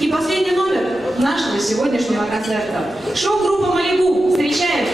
И последний номер нашего сегодняшнего концерта. Шоу-группа «Малибу». Встречаем!